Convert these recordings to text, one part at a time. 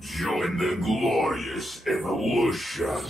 Join the glorious evolution.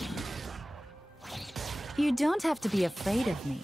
You don't have to be afraid of me.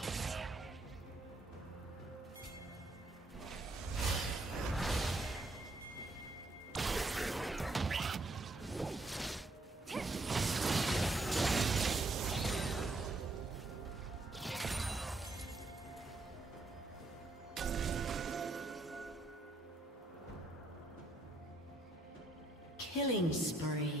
Killing spree.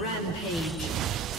Rampage.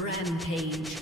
Rampage.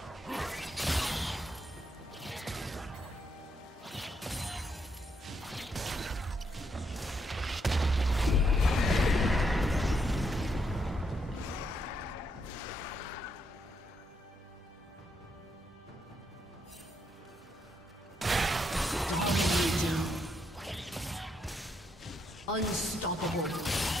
Unstoppable.